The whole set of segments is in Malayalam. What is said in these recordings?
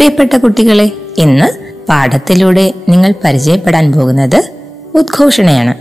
പ്രിയപ്പെട്ട കുട്ടികളെ ഇന്ന് പാഠത്തിലൂടെ നിങ്ങൾ പരിചയപ്പെടാൻ പോകുന്നത് ഉദ്ഘോഷണയാണ്.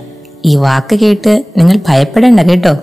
ഈ വാക്ക് കേട്ട് നിങ്ങൾ ഭയപ്പെടേണ്ട കേട്ടോ.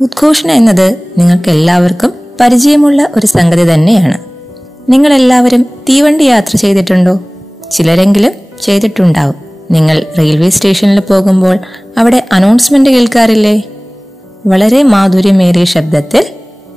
ഉദ്ഘോഷണ എന്നത് നിങ്ങൾക്ക് എല്ലാവർക്കും പരിചയമുള്ള ഒരു സംഗതി തന്നെയാണ്. നിങ്ങൾ എല്ലാവരും തീവണ്ടി യാത്ര ചെയ്തിട്ടുണ്ടോ? ചിലരെങ്കിലും ചെയ്തിട്ടുണ്ടാവും. നിങ്ങൾ റെയിൽവേ സ്റ്റേഷനിൽ പോകുമ്പോൾ അവിടെ അനൗൺസ്മെന്റ് കേൾക്കാറില്ലേ? വളരെ മാധുര്യമേറിയ ശബ്ദത്തിൽ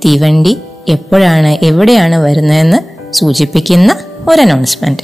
തീവണ്ടി എപ്പോഴാണ് എവിടെയാണ് വരുന്നതെന്ന് സൂചിപ്പിക്കുന്ന ഒരു അനൗൺസ്മെന്റ്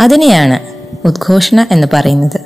അതിനെയാണ് ഉദ്ഘോഷണ എന്ന് പറയുന്നത്.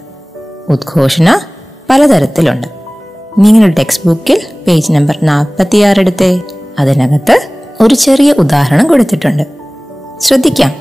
ഉദ്ഘോഷണ പലതരത്തിലുണ്ട്. നിങ്ങളുടെ ടെക്സ്റ്റ് ബുക്കിൽ പേജ് നമ്പർ നാൽപ്പത്തിയാറ് എടുത്തേ. അതിനകത്ത് ഒരു ചെറിയ ഉദാഹരണം കൊടുത്തിട്ടുണ്ട്. ശ്രദ്ധിക്കാം.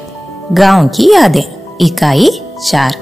ഗാവ് കി യാദേ ഇക്കായി ചാർ.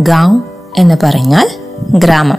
ഗാവ് എന്ന് പറഞ്ഞാൽ ഗ്രാമം.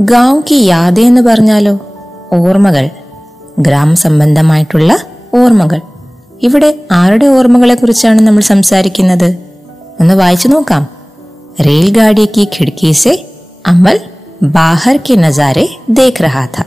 ഗാവ് കി യാദേ എന്ന് പറഞ്ഞാലോ? ഓർമ്മകൾ. ഗ്രാമ സംബന്ധമായിട്ടുള്ള ഓർമ്മകൾ. ഇവിടെ ആരുടെ ഓർമ്മകളെ കുറിച്ചാണ് നമ്മൾ സംസാരിക്കുന്നത് ഒന്ന് വായിച്ചു നോക്കാം रेलगाड़ी की खिड़की से अमल बाहर के नजारे देख रहा था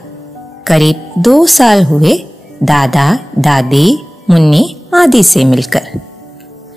करीब दो साल हुए दादा दादी मुन्नी आदि से मिलकर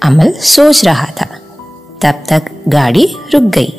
अमल सोच रहा था तब तक गाड़ी रुक गई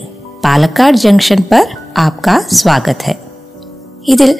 പാലക്കാട് ജംഗ്ഷൻ पर आपका स्वागत है ഇതിൽ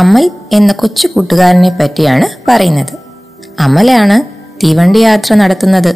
അമൽ എന്ന കൊച്ചു കൂട്ടുകാരനെ പറ്റിയാണ് പറയുന്നത് അമലാണ് തീവണ്ടി യാത്ര നടത്തുന്നത്.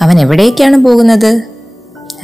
അവൻ എവിടേക്കാണ് പോകുന്നത്?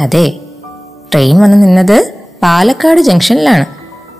അതെ ട്രെയിൻ വന്ന് നിന്നത് പാലക്കാട് ജംഗ്ഷനിലാണ്.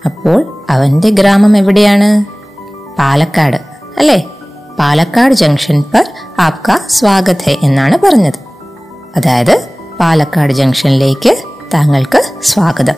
അപ്പോൾ അവന്റെ ഗ്രാമം എവിടെയാണ്? പാലക്കാട് അല്ലേ? പാലക്കാട് ജംഗ്ഷൻ പർ ആപ്ക സ്വാഗത് എന്നാണ് പറഞ്ഞത്. അതായത് പാലക്കാട് ജംഗ്ഷനിലേക്ക് താങ്കൾക്ക് സ്വാഗതം.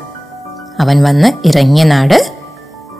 അവൻ വന്ന് ഇറങ്ങിയ നാട്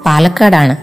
പാലക്കാടാണ്.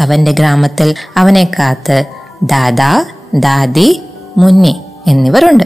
അവന്റെ ഗ്രാമത്തിൽ അവനെ കാത്ത് ദാദാ ദാദി മുന്നി എന്നിവരുണ്ട്.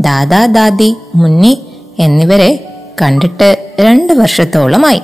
ദാദാ ദാദി മുന്നി എന്നിവരെ കണ്ടിട്ട് രണ്ട് വർഷത്തോളമായി.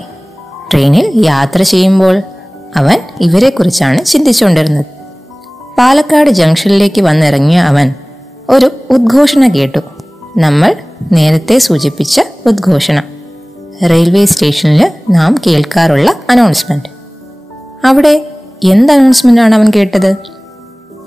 ട്രെയിനിൽ യാത്ര ചെയ്യുമ്പോൾ അവൻ ഇവരെക്കുറിച്ചാണ് ചിന്തിച്ചുകൊണ്ടിരുന്നത്. പാലക്കാട് ജംഗ്ഷനിലേക്ക് വന്നിറങ്ങിയ അവൻ ഒരു ഉദ്ഘോഷണ കേട്ടു. നമ്മൾ നേരത്തെ സൂചിപ്പിച്ച ഉദ്ഘോഷണ. റെയിൽവേ സ്റ്റേഷനിൽ നാം കേൾക്കാറുള്ള അനൗൺസ്മെന്റ്. അവിടെ എന്ത് അനൗൺസ്മെന്റ് ആണ് അവൻ കേട്ടത്?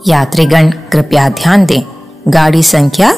यात्रीगण कृपया ध्यान दें गाड़ी संख्या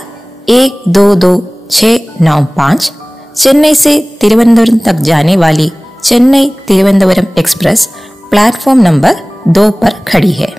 एक दो दो छ नौ पाँच चेन्नई से तिरुवनंतपुरम तक जाने वाली Chennai Thiruvananthapuram express platform number दो पर खड़ी है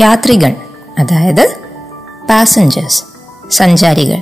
യാത്രികൾ അതായത് പാസഞ്ചേഴ്സ് സഞ്ചാരികൾ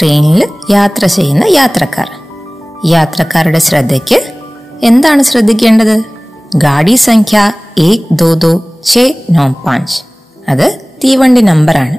ട്രെയിനിൽ യാത്ര ചെയ്യുന്ന യാത്രക്കാർ യാത്രക്കാരുടെ ശ്രദ്ധയ്ക്ക് എന്താണ് ശ്രദ്ധിക്കേണ്ടത് ഗാഡി സംഖ്യ ഏക് ദോ ദോ ഛേ നോ പാഞ്ച് അത് തീവണ്ടി നമ്പറാണ്.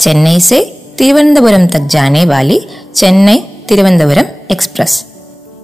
ചെന്നൈ സെ തിരുവനന്തപുരം തക് ജാനേ വാലി ചെന്നൈ തിരുവനന്തപുരം എക്സ്പ്രസ്.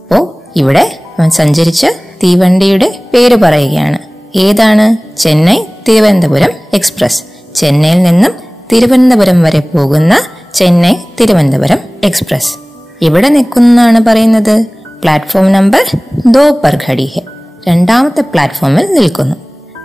അപ്പോൾ ഇവിടെ അവൻ സഞ്ചരിച്ച തീവണ്ടിയുടെ പേര് പറയുകയാണ്. ഏതാണ്? ചെന്നൈ തിരുവനന്തപുരം എക്സ്പ്രസ്. ചെന്നൈയിൽ നിന്നും തിരുവനന്തപുരം വരെ പോകുന്ന ചെന്നൈ തിരുവനന്തപുരം എക്സ്പ്രസ്. ഇവിടെ നിൽക്കുന്നതാണ് പറയുന്നത്. പ്ലാറ്റ്ഫോം നമ്പർ ദോ പർ ഘടി ഹെ രണ്ടാമത്തെ പ്ലാറ്റ്ഫോമിൽ നിൽക്കുന്നു.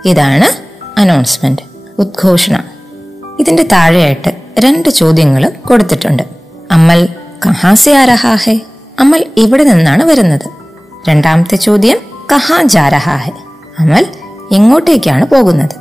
ഇതാണ് അനൗൺസ്മെന്റ്. ഉദ്ഘോഷണ. ഇതിന്റെ താഴെയായിട്ട് രണ്ട് ചോദ്യങ്ങൾ കൊടുത്തിട്ടുണ്ട്. അമ്മൽ കഹാസെ അമൽ എവിടെ നിന്നാണ് വരുന്നത്. രണ്ടാമത്തെ ചോദ്യം കഹാ ജാരഹാഹെ? അമൽ എങ്ങോട്ടേക്കാണ് പോകുന്നത്?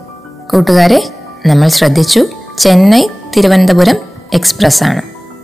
കൂട്ടുകാരെ നമ്മൾ ശ്രദ്ധിച്ചു ചെന്നൈ തിരുവനന്തപുരം എക്സ്പ്രസ് ആണ്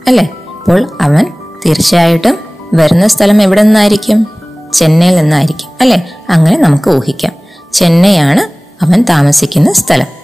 അല്ലേ? അപ്പോൾ അവൻ തീർച്ചയായിട്ടും വരുന്ന സ്ഥലം എവിടെ നിന്നായിരിക്കും? ചെന്നൈയിൽ നിന്നായിരിക്കും. അല്ലേ? അങ്ങനെ നമുക്ക് ഊഹിക്കാം. ചെന്നൈയാണ് അവൻ താമസിക്കുന്ന സ്ഥലം.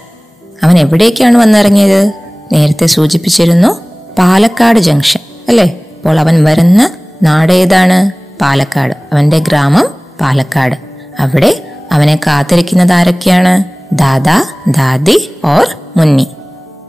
അവൻ എവിടേക്കാണ് വന്നിറങ്ങിയത്? നേരത്തെ സൂചിപ്പിച്ചിരുന്നു പാലക്കാട് ജംഗ്ഷൻ അല്ലേ? അപ്പോൾ അവൻ വരുന്ന നാടേതാണ് പാലക്കാട്. അവന്റെ ഗ്രാമം പാലക്കാട്. അവിടെ അവനെ കാത്തിരിക്കുന്നത് ആരൊക്കെയാണ്? ദാദാ ദാദി ഓർ മുന്നി.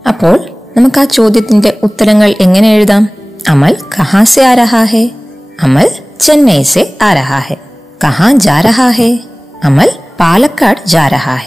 അപ്പോൾ നമുക്ക് ആ ചോദ്യത്തിന്റെ ഉത്തരങ്ങൾ എങ്ങനെ എഴുതാം? അമൽ കഹാ സെ ആ അമൽ ചെന്നൈ സെ ആ കഹാ ജാ രഹാ അമൽ പാലക്കാട് ജാ രഹാ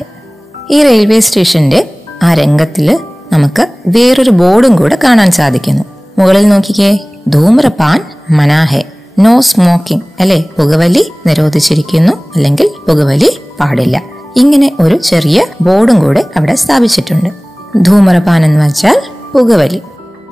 ഈ റെയിൽവേ സ്റ്റേഷന്റെ ആ രംഗത്തിൽ നമുക്ക് വേറൊരു ബോർഡും കൂടെ കാണാൻ സാധിക്കുന്നു. മുകളിൽ നോക്കിക്കേ ധൂമ്രപാൻ മനാഹെ നോ സ്മോക്കിംഗ് അല്ലെ? പുകവലി നിരോധിച്ചിരിക്കുന്നു അല്ലെങ്കിൽ പുകവലി പാടില്ല. ഇങ്ങനെ ഒരു ചെറിയ ബോർഡും കൂടെ അവിടെ സ്ഥാപിച്ചിട്ടുണ്ട്. ധൂമ്രപാൻ എന്ന് വെച്ചാൽ പുകവലി.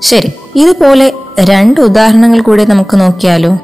ശരി ഇതുപോലെ രണ്ട് ഉദാഹരണങ്ങൾ കൂടെ നമുക്ക് നോക്കിയാലോ?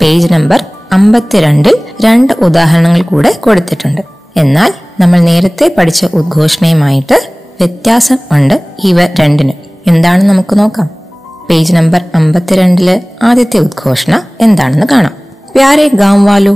പേജ് നമ്പർ അമ്പത്തിരണ്ടിൽ രണ്ട് ഉദാഹരണങ്ങൾ കൂടെ കൊടുത്തിട്ടുണ്ട്. എന്നാൽ നമ്മൾ നേരത്തെ പഠിച്ച ഉദ്ഘോഷണയുമായിട്ട് വ്യത്യാസം ഉണ്ട് ഇവ രണ്ടിനും എന്താണെന്ന് നമുക്ക് നോക്കാം പേജ് നമ്പർ അമ്പത്തിരണ്ടില് ആദ്യത്തെ ഉദ്ഘോഷണ എന്താണെന്ന് കാണാം प्यारे गांव वालों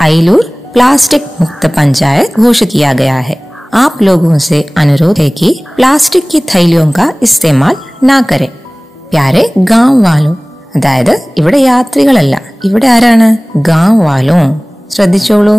आइलूर प्लास्टिक मुक्त पंचायत घोषित किया गया है आप लोगों से अनुरोध है कि प्लास्टिक की थैलियों का इस्तेमाल ना करें പ്യാരെ ഗാം വാലോ അതായത് ഇവിടെ യാത്രികളല്ല ഇവിടെ ആരാണ് ഗാം വാലോ ശ്രദ്ധിച്ചോളൂ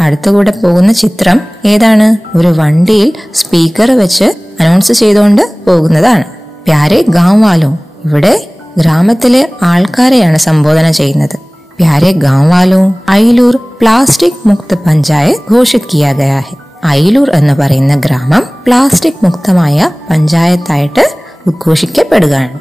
അടുത്തുകൂടെ പോകുന്ന ചിത്രം ഏതാണ് ഒരു വണ്ടിയിൽ സ്പീക്കർ വെച്ച് അനൗൺസ് ചെയ്തുകൊണ്ട് പോകുന്നതാണ് പ്യാരെ ഗാം വാലോ ഇവിടെ ഗ്രാമത്തിലെ ആൾക്കാരെയാണ് സംബോധന ചെയ്യുന്നത് प्यारे गांव वालों ഐലൂർ പ്ലാസ്റ്റിക് മുക്ത പഞ്ചായത്ത് ഘോഷിത് കിയാ ഗയാ ഹെ ഐലൂർ എന്ന് പറയുന്ന ഗ്രാമം പ്ലാസ്റ്റിക് മുക്തമായ പഞ്ചായത്തായിട്ട് ഉദ്ഘോഷിക്കപ്പെടുകയാണ്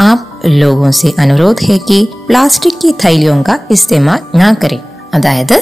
ആപ് ലോഗോं से अनुरोध है कि प्लास्टिक की थैलियों का इस्तेमाल ना करें അതായത്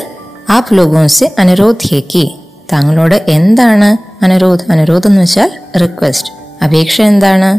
ആപ് ലോഗോं से अनुरोध है कि താങ്കളോട് എന്താണ് അനുരോധ് അനുരോധ് എന്ന് വെച്ചാൽ റിക്വസ്റ്റ് അപേക്ഷ എന്താണ്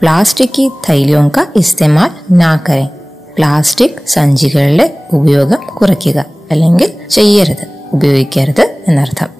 പ്ലാസ്റ്റിക് की थैलियों का इस्तेमाल ना करें പ്ലാസ്റ്റിക് സഞ്ചികളുടെ ഉപയോഗം കുറയ്ക്കുക അല്ലെങ്കിൽ ചെയ്യരുത് ഉപയോഗിക്കരുത് എന്നർത്ഥം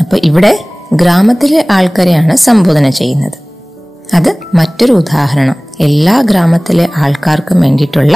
അപ്പൊ ഇവിടെ ഗ്രാമത്തിലെ ആൾക്കാരെയാണ് സംബോധന ചെയ്യുന്നത് അത് മറ്റൊരു ഉദാഹരണം എല്ലാ ഗ്രാമത്തിലെ ആൾക്കാർക്കും വേണ്ടിയിട്ടുള്ള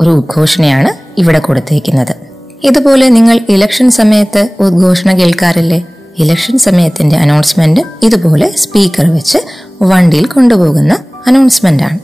ഒരു ഉദ്ഘോഷണയാണ് ഇവിടെ കൊടുത്തേക്കുന്നത് ഇതുപോലെ നിങ്ങൾ ഇലക്ഷൻ സമയത്ത് ഉദ്ഘോഷണ കേൾക്കാറില്ലേ? ഇലക്ഷൻ സമയത്തിന്റെ അനൗൺസ്മെന്റ് ഇതുപോലെ സ്പീക്കർ വെച്ച് വണ്ടിയിൽ കൊണ്ടുപോകുന്ന അനൗൺസ്മെന്റ് ആണ്.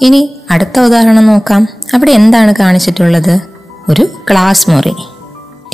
ഇനി അടുത്ത ഉദാഹരണം നോക്കാം. അവിടെ എന്താണ് കാണിച്ചിട്ടുള്ളത്? ഒരു ക്ലാസ് മുറി.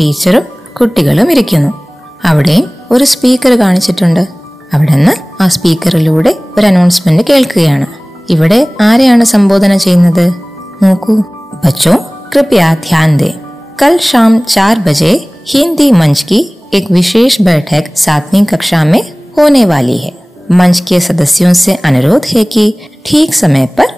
ടീച്ചറും കുട്ടികളും ഇരിക്കുന്നു. അവിടെയും ഒരു സ്പീക്കർ കാണിച്ചിട്ടുണ്ട്. അവിടെ നിന്ന് ആ സ്പീക്കറിലൂടെ ഒരു അനൗൺസ്മെന്റ് കേൾക്കുകയാണ്. ഇവിടെ ആരെയാണ് സംബോധന ചെയ്യുന്നത്? നോക്കൂ. ബച്ചോ കൃപയാ ധ്യാൻ ദേ. कल शाम चार बजे हिंदी मंच की एक विशेष बैठक सातवीं कक्षा में होने वाली है मंच के सदस्यों से अनुरोध है कि ठीक समय पर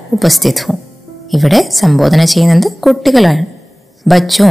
उपस्थित हूँ ഇവിടെ സംബോധന ചെയ്യുന്നത് കുട്ടികളാണ് ബച്ചോ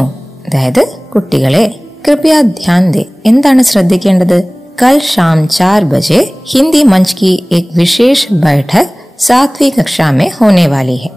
അതായത് കുട്ടികളെ കൃപയാ ധ്യാൻ ദേ എന്താണ് ശ്രദ്ധിക്കേണ്ടത് കൽ ഷാം ചാർ ബജെ ഹിന്ദി മഞ്ച് കി എക് വിശേഷ് ബൈഠക് സാത്വി കക്ഷാമേ ഹോനെ വാലി ഹെ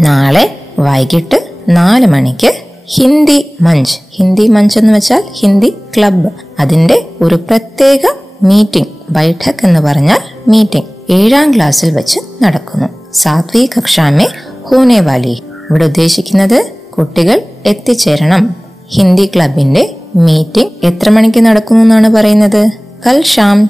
നാളെ വൈകിട്ട് നാല് മണിക്ക് ഹിന്ദി മഞ്ച്. ഹിന്ദി മഞ്ച് എന്ന് വെച്ചാൽ ഹിന്ദി ക്ലബ്ബ് അതിന്റെ ഒരു പ്രത്യേക മീറ്റിംഗ് ബൈഠക് എന്ന് പറഞ്ഞാൽ മീറ്റിംഗ് ഏഴാം ക്ലാസ്സിൽ വെച്ച് നടക്കുന്നു. സാത്വി കക്ഷാമേ ഹൂനേവാലി വാലി. ഇവിടെ ഉദ്ദേശിക്കുന്നത് കുട്ടികൾ എത്തിച്ചേരണം. ഹിന്ദി ക്ലബിന്റെ മീറ്റിംഗ് എത്ര മണിക്ക് നടക്കുന്നു എന്നാണ് പറയുന്നത്? കൽ ഷാം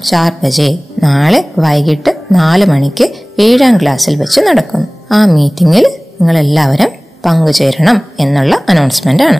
ചാർ ബജെ. നാളെ വൈകിട്ട് നാല് മണിക്ക് ഏഴാം ക്ലാസ്സിൽ വെച്ച് നടക്കുന്നു. ആ മീറ്റിംഗിൽ നിങ്ങൾ എല്ലാവരും പങ്കുചേരണം എന്നുള്ള അനൗൺസ്മെന്റ് ആണ്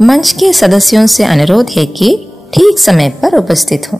मंच के सदस्यों से अनुरोध है कि ठीक समय पर उपस्थित हूँ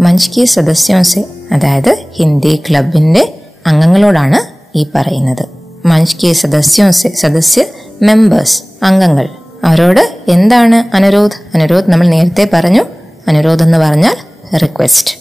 मंच के सदस्यों से അതായത് ഹിന്ദി ക്ലബിന്റെ അംഗങ്ങളോടാണ് ഈ പറയുന്നത് മഞ്ച് കെ സദസ്യോ സെ സദസ്യ മെമ്പേഴ്സ് അംഗങ്ങൾ അവരോട് എന്താണ് അനുരോധ് അനുരോധ് നമ്മൾ നേരത്തെ പറഞ്ഞു അനുരോധ് എന്ന് പറഞ്ഞാൽ റിക്വസ്റ്റ്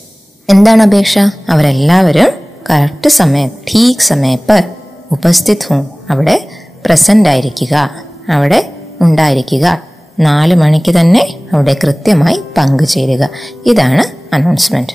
എന്താണ് അപേക്ഷ അവരെല്ലാവരും കറക്റ്റ് സമയം ഠീക് സമയപ്പർ ഉപസ്ഥിത് ഹും അവിടെ പ്രസന്റ് ആയിരിക്കുക. അവിടെ ഉണ്ടായിരിക്കുക. നാല് മണിക്ക് തന്നെ അവിടെ കൃത്യമായി പങ്കുചേരുക ഇതാണ് അനൗൺസ്മെന്റ്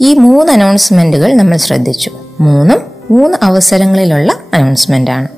ഈ മൂന്ന് അനൗൺസ്മെന്റുകൾ നമ്മൾ ശ്രദ്ധിച്ചു. മൂന്നും മൂന്ന് അവസരങ്ങളിലുള്ള അനൗൺസ്മെന്റ് ആണ്.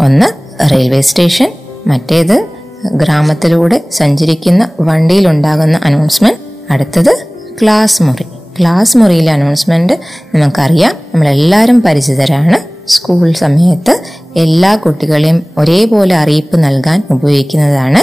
ഒന്ന് റെയിൽവേ സ്റ്റേഷൻ മറ്റേത് ഗ്രാമത്തിലൂടെ സഞ്ചരിക്കുന്ന വണ്ടിയിലുണ്ടാകുന്ന അനൗൺസ്മെന്റ് അടുത്തത് ക്ലാസ് മുറി. ക്ലാസ് മുറിയിലെ അനൗൺസ്മെന്റ് നമുക്കറിയാം നമ്മളെല്ലാവരും പരിചിതരാണ്. സ്കൂൾ സമയത്ത് എല്ലാ കുട്ടികളെയും ഒരേപോലെ അറിയിപ്പ് നൽകാൻ ഉപയോഗിക്കുന്നതാണ്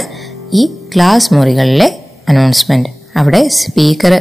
ഈ ക്ലാസ് മുറികളിലെ അനൗൺസ്മെന്റ് അവിടെ സ്പീക്കർ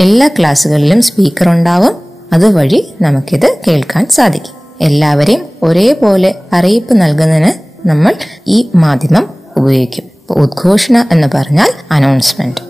എല്ലാ ക്ലാസ്സുകളിലും സ്പീക്കർ ഉണ്ടാവും. അതുവഴി നമുക്കിത് കേൾക്കാൻ സാധിക്കും. എല്ലാവരെയും ഒരേപോലെ അറിയിപ്പ് നൽകുന്നതിന് നമ്മൾ ഈ മാധ്യമം ഉപയോഗിക്കും. ഉദ്ഘോഷണ എന്ന് പറഞ്ഞാൽ അനൗൺസ്മെന്റ്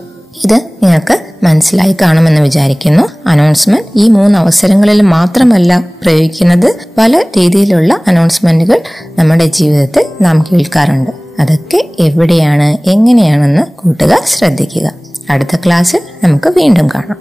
ഇത് നിങ്ങൾക്ക് മനസ്സിലായി കാണുമെന്ന് വിചാരിക്കുന്നു. അനൗൺസ്മെന്റ് ഈ മൂന്ന് അവസരങ്ങളിൽ മാത്രമല്ല പ്രയോഗിക്കുന്നത് പല രീതിയിലുള്ള അനൗൺസ്മെന്റുകൾ നമ്മുടെ ജീവിതത്തിൽ നാം കേൾക്കാറുണ്ട്. അതൊക്കെ എവിടെയാണ് എങ്ങനെയാണെന്ന് കൂട്ടുകാർ ശ്രദ്ധിക്കുക. അടുത്ത ക്ലാസ്സിൽ നമുക്ക് വീണ്ടും കാണാം.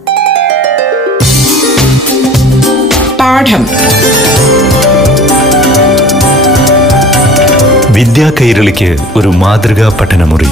പാഠം. വിദ്യാ കൈരളിക്ക് ഒരു മാതൃകാ പഠനമുറി.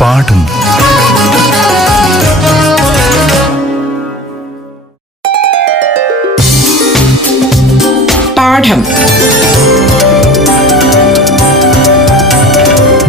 പാഠം പാഠം.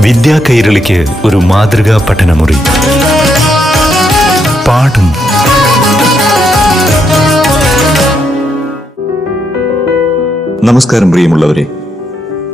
വിദ്യാ കൈരളിക്ക് ഒരു മാതൃകാ പഠനമുറി. പാഠം. നമസ്കാരം പ്രിയമുള്ളവരെ.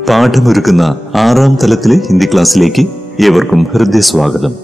പാഠമൊരുക്കുന്ന ആറാം തലത്തിലെ ഹിന്ദി ക്ലാസ്സിലേക്ക് ഏവർക്കും ഹൃദയസ്വാഗതം.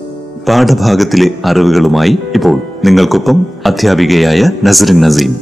പാഠഭാഗത്തിലെ അറിവുകളുമായി ഇപ്പോൾ നിങ്ങൾക്കൊപ്പം അധ്യാപികയായ നസറിൻ നസീം.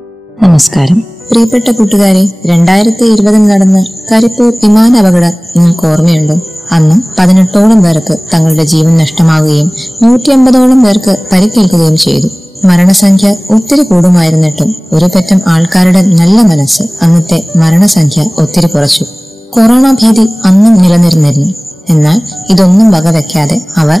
നമസ്കാരം. പ്രിയപ്പെട്ട കൂട്ടുകാരെ രണ്ടായിരത്തി ഇരുപതിൽ നടന്ന കരിപ്പൂർ വിമാന അപകടം നിങ്ങൾക്ക് ഓർമ്മയുണ്ടോ? അന്ന് പതിനെട്ടോളം പേർക്ക് തങ്ങളുടെ ജീവൻ നഷ്ടമാവുകയും നൂറ്റി അമ്പതോളം പേർക്ക് പരിക്കേൽക്കുകയും ചെയ്തു. മരണസംഖ്യ ഒത്തിരി കൂടുമായിരുന്നിട്ടും ഒരു പറ്റം ആൾക്കാരുടെ നല്ല മനസ്സ് അന്നത്തെ മരണസംഖ്യ ഒത്തിരി കുറച്ചു. കൊറോണ ഭീതി അന്നും നിലനിന്നിരുന്നു. എന്നാൽ ഇതൊന്നും വകവെക്കാതെ അവർ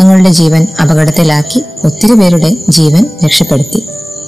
തങ്ങളുടെ ജീവൻ അപകടത്തിലാക്കി ഒത്തിരി പേരുടെ ജീവൻ രക്ഷപ്പെടുത്തി.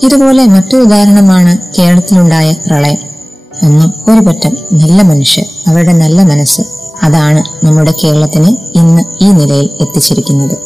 ഇതുപോലെ മറ്റൊരു ഉദാഹരണമാണ് കേരളത്തിലുണ്ടായ പ്രളയം. ഒന്നും ഒരു പറ്റം നല്ല മനുഷ്യർ അവരുടെ നല്ല മനസ്സ്. അതാണ് നമ്മുടെ കേരളത്തിനെ ഇന്ന് ഈ നിലയിൽ എത്തിച്ചിരിക്കുന്നത്.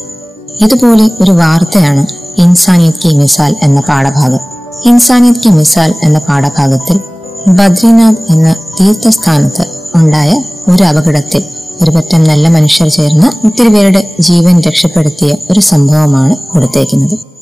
ഇതുപോലെ ഒരു വാർത്തയാണ് ഇൻസാനിയത് കി മിസാൽ എന്ന പാഠഭാഗം. ഇൻസാനിയത് കി മിസാൽ എന്ന പാഠഭാഗത്തിൽ ബദ്രിനാഥ് എന്ന തീർത്ഥസ്ഥാനത്ത് ഉണ്ടായ ഒരു അപകടത്തിൽ ഒരു പറ്റം നല്ല മനുഷ്യർ ചേർന്ന് ഒത്തിരി പേരുടെ ജീവൻ രക്ഷപ്പെടുത്തിയ ഒരു സംഭവമാണ് കൊടുത്തേക്കുന്നത്.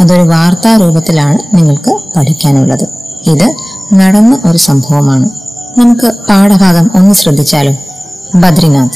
അതൊരു വാർത്താ രൂപത്തിലാണ് നിങ്ങൾക്ക് പഠിക്കാനുള്ളത് ഇത് നടന്ന ഒരു സംഭവമാണ് നമുക്ക് പാഠഭാഗം ഒന്ന് ശ്രദ്ധിച്ചാലോ बद्रीनाथ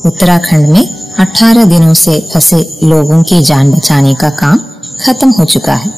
उत्तराखंड में 18 दिनों से फंसे लोगों की जान बचाने का काम खत्म हो चुका है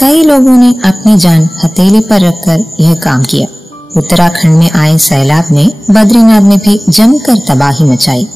कई लोगों ने अपनी जान हथेली पर रखकर यह काम किया उत्तराखंड में आए सैलाब ने बद्रीनाथ में भी जमकर तबाही मचाई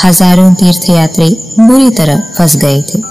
हजारों तीर्थयात्री बुरी तरह फंस गए थे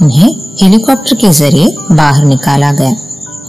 उन्हें हेलीकॉप्टर के जरिए बाहर निकाला गया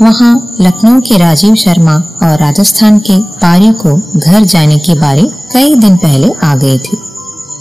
वहां लखनऊ के राजीव शर्मा और राजस्थान के पारी को घर जाने की बारी कई दिन पहले आ गई थी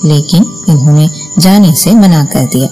लेकिन इन्होंने जाने से मना कर दिया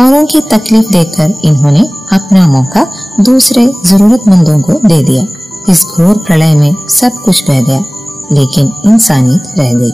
औरों की तकलीफ देखकर इन्होंने अपना मौका दूसरे जरूरतमंदों को दे दिया इस घोर प्रलय में सब कुछ बह गया लेकिन इंसानियत रह गई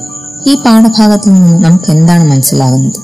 ഈ പാഠഭാഗത്തിൽ നിന്ന് നമുക്ക് എന്താണ് മനസ്സിലാകുന്നത്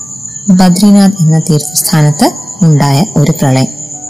ബദ്രിനാഥ് എന്ന തീർത്ഥസ്ഥാനത്ത് ഉണ്ടായ ഒരു പ്രളയം.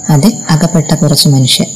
അതിൽ അകപ്പെട്ട കുറച്ച് മനുഷ്യർ.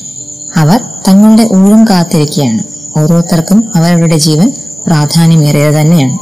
അവർ തങ്ങളുടെ ഊഴം കാത്തിരിക്കുകയാണ്. ഓരോരുത്തർക്കും അവരവരുടെ ജീവൻ പ്രാധാന്യമേറിയത് തന്നെയാണ്.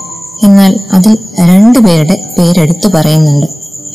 എന്നാൽ അതിൽ രണ്ടുപേരുടെ പേരെടുത്തു പറയുന്നുണ്ട്.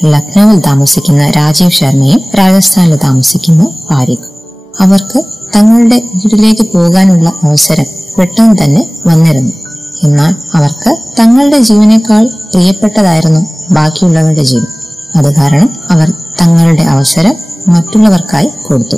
ലക്നൌവിൽ താമസിക്കുന്ന രാജീവ് ശർമ്മയും രാജസ്ഥാനിൽ താമസിക്കുന്ന പാരിഖ്. അവർക്ക് തങ്ങളുടെ വീട്ടിലേക്ക് പോകാനുള്ള അവസരം പെട്ടെന്ന് തന്നെ വന്നിരുന്നു. എന്നാൽ അവർക്ക് തങ്ങളുടെ ജീവനേക്കാൾ പ്രിയപ്പെട്ടതായിരുന്നു ബാക്കിയുള്ളവരുടെ ജീവൻ. അത് കാരണം അവർ തങ്ങളുടെ അവസരം മറ്റുള്ളവർക്കായി കൊടുത്തു.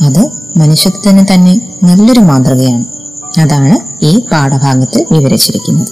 അത് മനുഷ്യത്വത്തിന് തന്നെ നല്ലൊരു മാതൃകയാണ്. അതാണ് ഈ പാഠഭാഗത്തിൽ വിവരിച്ചിരിക്കുന്നത്.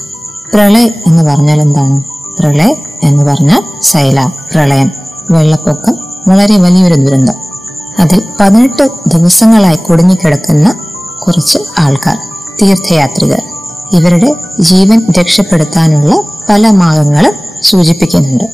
പ്രളയം എന്ന് പറഞ്ഞാൽ എന്താണ്? പ്രളയം എന്ന് പറഞ്ഞാൽ സൈല പ്രളയം വെള്ളപ്പൊക്കം വളരെ വലിയൊരു ദുരന്തം. അതിൽ പതിനെട്ട് ദിവസങ്ങളായി കുടുങ്ങിക്കിടക്കുന്ന കുറച്ച് ആൾക്കാർ തീർത്ഥയാത്രികർ ഇവരുടെ ജീവൻ രക്ഷപ്പെടുത്താനുള്ള പല മാർഗങ്ങളും സൂചിപ്പിക്കുന്നുണ്ട്.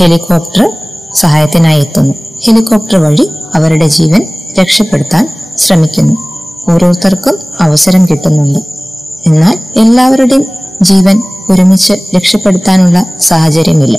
ഹെലികോപ്റ്റർ സഹായത്തിനായി എത്തുന്നു ഹെലികോപ്റ്റർ വഴി അവരുടെ ജീവൻ രക്ഷപ്പെടുത്താൻ ശ്രമിക്കുന്നു. ഓരോരുത്തർക്കും അവസരം കിട്ടുന്നുണ്ട്. എന്നാൽ എല്ലാവരുടെയും ജീവൻ ഒരുമിച്ച് രക്ഷപ്പെടുത്താനുള്ള സാഹചര്യമില്ല.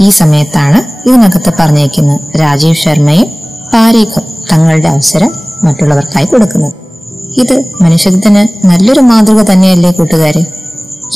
ഈ സമയത്താണ് ഇതിനകത്ത് പറഞ്ഞേക്കുന്ന രാജീവ് ശർമ്മയും പാരീഖും തങ്ങളുടെ അവസരം മറ്റുള്ളവർക്കായി കൊടുക്കുന്നത്. ഇത് മനുഷ്യത്വത്തിന് നല്ലൊരു മാതൃക തന്നെയല്ലേ കൂട്ടുകാരെ?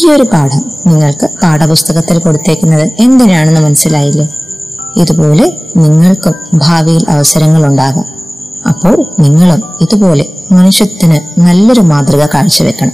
ഈ ഒരു പാഠം നിങ്ങൾക്ക് പാഠപുസ്തകത്തിൽ കൊടുത്തേക്കുന്നത് എന്തിനാണെന്ന് മനസ്സിലായില്ലേ? ഇതുപോലെ നിങ്ങൾക്കും ഭാവിയിൽ അവസരങ്ങൾ ഉണ്ടാകാം അപ്പോൾ നിങ്ങളും ഇതുപോലെ മനുഷ്യത്തിന് നല്ലൊരു മാതൃക കാഴ്ചവെക്കണം.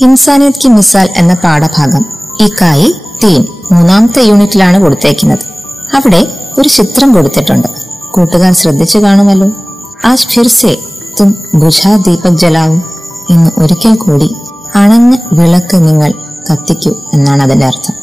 ഇൻസാനിയത് കി മിസാൽ എന്ന പാഠഭാഗം ഇക്കായി തീൻ മൂന്നാമത്തെ യൂണിറ്റിലാണ് കൊടുത്തേക്കുന്നത്. അവിടെ ഒരു ചിത്രം കൊടുത്തിട്ടുണ്ട്. കൂട്ടുകാർ ശ്രദ്ധിച്ചു കാണുമല്ലോ? ആജ് ഫിർസെ തും ബുझा ദീപക് ജലാവും എന്ന് ഒരിക്കൽ കൂടി അണഞ്ഞ വിളക്ക് നിങ്ങൾ കത്തിക്കൂ എന്നാണ് അതിന്റെ അർത്ഥം.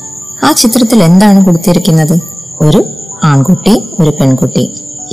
ആ ചിത്രത്തിൽ എന്താണ് കൊടുത്തിരിക്കുന്നത്? ഒരു ആൺകുട്ടി ഒരു പെൺകുട്ടി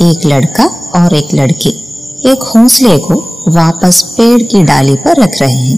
ഏക് ലഡ്ക और एक लड़की एक हौसले को वापस पेड़ की डाली पर रख रहे हैं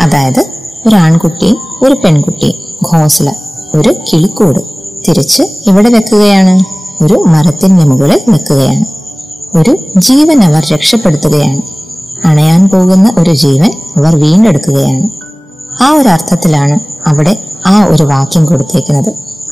അതായത് ഒരു ആൺകുട്ടിയും ഒരു പെൺകുട്ടിയും ഘോസല ഒരു കിളിക്കൂട് തിരിച്ച് ഇവിടെ വെക്കുകയാണ് ഒരു മരത്തിന്റെ മുകളിൽ നിൽക്കുകയാണ് ഒരു ജീവൻ അവർ രക്ഷപ്പെടുത്തുകയാണ് അണയാൻ പോകുന്ന ഒരു ജീവൻ അവർ വീണ്ടെടുക്കുകയാണ് ആ ഒരു അർത്ഥത്തിലാണ് അവിടെ ആ ഒരു വാക്യം കൊടുത്തേക്കുന്നത്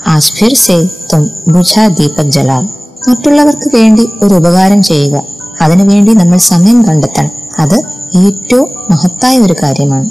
ആജ് ഫിർ സേ തും ബുझा ദീപക് ജലാൽ മറ്റുള്ളവർക്ക് വേണ്ടി ഒരു ഉപകാരം ചെയ്യുക. അതിനുവേണ്ടി നമ്മൾ സമയം കണ്ടെത്തണം. അത് ഏറ്റവും മഹത്തായ ഒരു കാര്യമാണ്.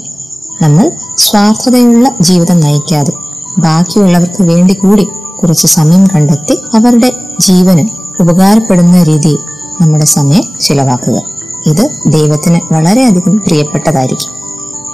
നമ്മൾ സ്വാർത്ഥതയുള്ള ജീവിതം നയിക്കാതെ ബാക്കിയുള്ളവർക്ക് വേണ്ടി കൂടി കുറച്ച് സമയം കണ്ടെത്തി അവരുടെ ജീവന് ഉപകാരപ്പെടുന്ന രീതിയിൽ നമ്മുടെ സമയം ചിലവാക്കുക. ഇത് ദൈവത്തിന് വളരെയധികം പ്രിയപ്പെട്ടതായിരിക്കും.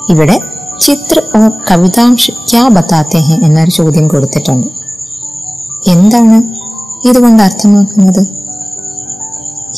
ഇവിടെ ചിത്ര ഓർ കവിതാംശ് ക്യാ ബത്താത്തെ എന്നൊരു ചോദ്യം കൊടുത്തിട്ടുണ്ട്. എന്താണ് ഇതുകൊണ്ട് അർത്ഥമാക്കുന്നത്?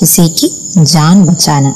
കിസിക്ക് ജാൻ ബച്ചാന.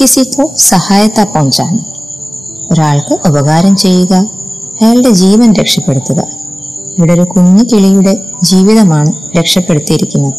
കിസിക്കോ സഹായത്ത പോഞ്ചാൻ ഒരാൾക്ക് ഉപകാരം ചെയ്യുക അയാളുടെ ജീവൻ രക്ഷപ്പെടുത്തുക. ഇവിടെ ഒരു കുഞ്ഞു കിളിയുടെ ജീവിതമാണ് രക്ഷപ്പെടുത്തിയിരിക്കുന്നത്.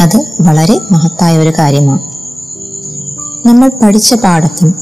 അത് വളരെ മഹത്തായ ഒരു കാര്യമാണ്. നമ്മൾ പഠിച്ച പാഠത്തിൽ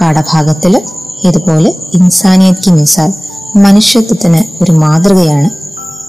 പാഠഭാഗത്തിൽ ഇതുപോലെ ഇൻസാനിയത് കി മിസാൽ മനുഷ്യത്വത്തിന് ഒരു മാതൃകയാണ്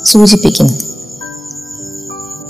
സൂചിപ്പിക്കുന്നത്.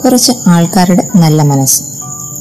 കുറച്ച് ആൾക്കാരുടെ നല്ല മനസ്സ്.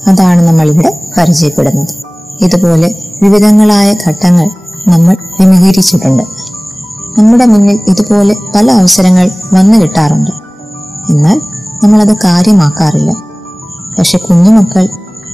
അതാണ് നമ്മളിവിടെ പരിചയപ്പെടുന്നത്. ഇതുപോലെ വിവിധങ്ങളായ ഘട്ടങ്ങൾ നമ്മൾ വിമുഖീകരിച്ചിട്ടുണ്ട് നമ്മുടെ മുന്നിൽ ഇതുപോലെ പല അവസരങ്ങൾ വന്നു കിട്ടാറുണ്ട്. എന്നാൽ നമ്മളത് കാര്യമാക്കാറില്ല. പക്ഷെ കുഞ്ഞുമക്കൾ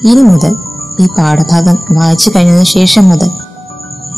ഇനി മുതൽ ഈ പാഠഭാഗം വായിച്ചു കഴിഞ്ഞതിന് ശേഷം മുതൽ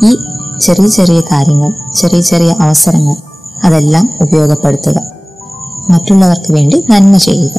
ഈ ചെറിയ ചെറിയ കാര്യങ്ങൾ ചെറിയ ചെറിയ അവസരങ്ങൾ അതെല്ലാം ഉപയോഗപ്പെടുത്തുക. മറ്റുള്ളവർക്ക് വേണ്ടി നന്മ ചെയ്യുക.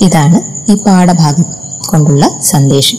ഇതാണ് ഈ പാഠഭാഗം കൊണ്ടുള്ള സന്ദേശം.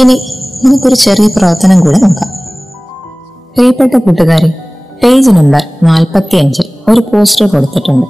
ഇനി നമുക്കൊരു ചെറിയ പ്രവർത്തനം കൂടെ നോക്കാം. പ്രിയപ്പെട്ട കൂട്ടുകാരെ പേജ് നമ്പർ നാൽപ്പത്തി അഞ്ചിൽ ഒരു പോസ്റ്റർ കൊടുത്തിട്ടുണ്ട്.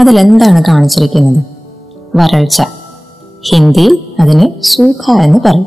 അതിലെന്താണ് കാണിച്ചിരിക്കുന്നത്? വരൾച്ച. ഹിന്ദിയിൽ അതിനെ സൂഖ എന്ന് പറയും.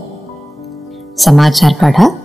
സമാചാർ പഠ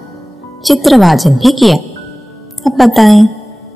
चित्रवाचन भी किया अब बताएं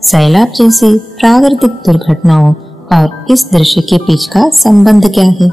सैलाब जैसी प्राकृतिक दुर्घटनाओं और इस दृश्य के बीच का संबंध क्या है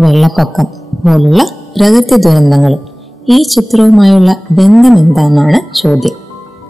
വെള്ളപ്പൊക്കം പോലുള്ള പ്രകൃതി ദുരന്തങ്ങളും ഈ ചിത്രവുമായുള്ള ബന്ധം എന്താണെന്നാണ് ചോദ്യം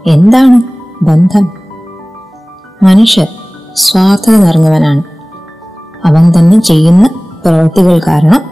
എന്താണ് ബന്ധം മനുഷ്യർ സ്വാർത്ഥത നിറഞ്ഞവനാണ് അവൻ തന്നെ ചെയ്യുന്ന പ്രവൃത്തികൾ കാരണം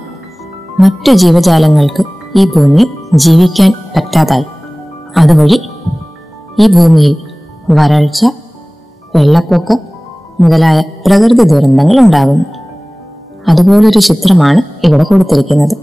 മറ്റു ജീവജാലങ്ങൾക്ക് ഈ ഭൂമിയിൽ ജീവിക്കാൻ പറ്റാതായി അതുവഴി ഈ ഭൂമിയിൽ വരൾച്ച വെള്ളപ്പൊക്കം മുതലായ പ്രകൃതി ദുരന്തങ്ങൾ ഉണ്ടാകുന്നു. അതുപോലൊരു ചിത്രമാണ് ഇവിടെ കൊടുത്തിരിക്കുന്നത്.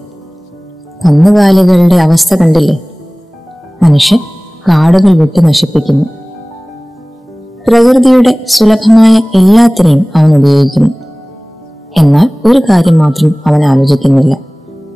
കന്നുകാലികളുടെ അവസ്ഥ കണ്ടില്ലേ? മനുഷ്യൻ കാടുകൾ വെട്ടി നശിപ്പിക്കുന്നു. പ്രകൃതിയുടെ സുലഭമായ എല്ലാത്തിനെയും അവൻ ഉപയോഗിക്കുന്നു. എന്നാൽ ഒരു കാര്യം മാത്രം അവൻ ആലോചിക്കുന്നില്ല.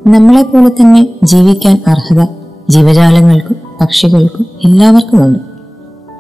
നമ്മളെപ്പോലെ തന്നെ ജീവിക്കാൻ അർഹത ജീവജാലങ്ങൾക്കും പക്ഷികൾക്കും എല്ലാവർക്കുമുണ്ട്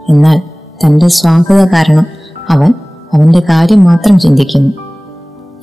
എന്നാൽ തന്റെ സ്വാർത്ഥത കാരണം അവൻ അവന്റെ കാര്യം മാത്രം ചിന്തിക്കുന്നു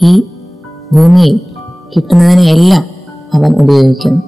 ഈ ഭൂമിയിൽ കിട്ടുന്നതിനെ എല്ലാം അവൻ ഉപയോഗിക്കുന്നു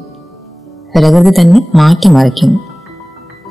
പ്രകൃതി തന്നെ മാറ്റിമറിക്കുന്നു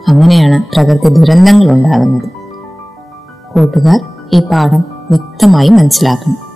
അങ്ങനെയാണ് പ്രകൃതി ദുരന്തങ്ങൾ ഉണ്ടാകുന്നത് കൂട്ടുകാർ ഈ പാഠം വ്യക്തമായി മനസ്സിലാക്കണം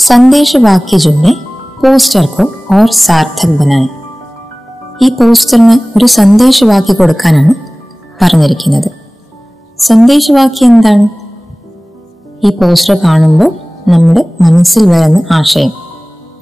संदेश वाक्य जो है പോസ്റ്റർ കോ ഓർ സാർത്ഥക് ബനായി ഈ പോസ്റ്ററിന് ഒരു സന്ദേശവാക്യം കൊടുക്കാനാണ് പറഞ്ഞിരിക്കുന്നത്. സന്ദേശവാക്യം എന്താണ്? ഈ പോസ്റ്റർ കാണുമ്പോൾ നമ്മുടെ മനസ്സിൽ വരുന്ന ആശയം.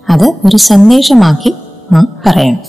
അത് ഒരു സന്ദേശമാക്കി നാം പറയണം.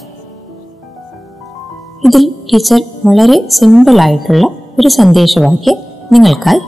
ഇതിൽ ടീച്ചർ വളരെ സിമ്പിളായിട്ടുള്ള ഒരു സന്ദേശവാക്യം നിങ്ങൾക്കായി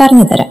പറഞ്ഞു തരാം.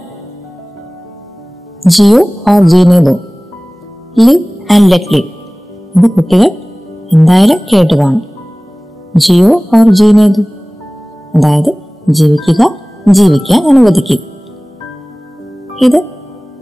ജിയോ ഓർ ജീനേതോ ലിവ് ആൻഡ് ലെറ്റ് ലിവ്. ഇത് കുട്ടികൾ എന്തായാലും കേട്ട് കാണും ജിയോ ഓർ ജീനേതു? അതായത് ജീവിക്കുക ജീവിക്കാൻ അനുവദിക്കുക. ഇത്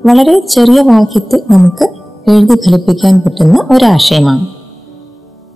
വളരെ ചെറിയ വാക്യത്തിൽ നമുക്ക് എഴുതി ഫലിപ്പിക്കാൻ പറ്റുന്ന ഒരാശയമാണ്.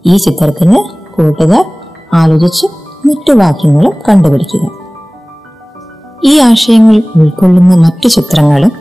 ഈ ചിത്രത്തിന് കൂട്ടുകാർ ആലോചിച്ച് മറ്റു വാക്യങ്ങളും കണ്ടുപിടിക്കുക. ഈ ആശയങ്ങൾ ഉൾക്കൊള്ളുന്ന മറ്റു ചിത്രങ്ങളും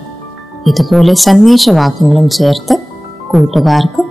ഇതുപോലെ സന്ദേശവാക്യങ്ങളും ചേർത്ത് കൂട്ടുകാർക്കും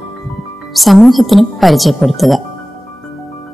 സമൂഹത്തിനും പരിചയപ്പെടുത്തുക.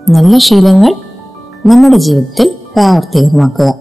നല്ല ശീലങ്ങൾ നമ്മുടെ ജീവിതത്തിൽ പ്രാവർത്തികമാക്കുക.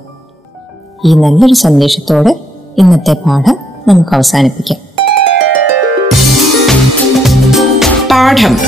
ഈ നല്ലൊരു സന്ദേശത്തോടെ ഇന്നത്തെ പാഠം നമുക്ക് അവസാനിപ്പിക്കാം. പാഠം.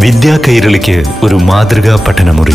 വിദ്യാ കൈരളിക്ക് ഒരു മാതൃകാ പഠനമുറി.